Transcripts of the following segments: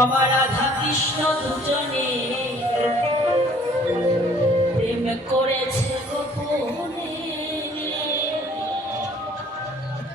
আমার রাধা কৃষ্ণ দুজনে। প্রেম করেছে গোপনে।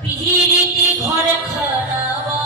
পিহিরিটি ঘরে খারাবা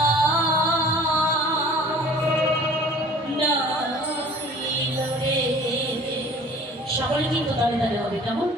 সকলে কিন্তু তাহলে তাহলে হবে, কেমন?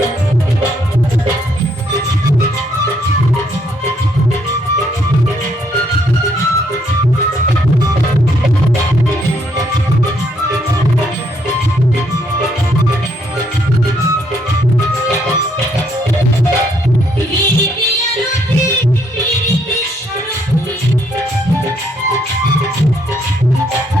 Thank you.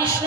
কৃষ্ণ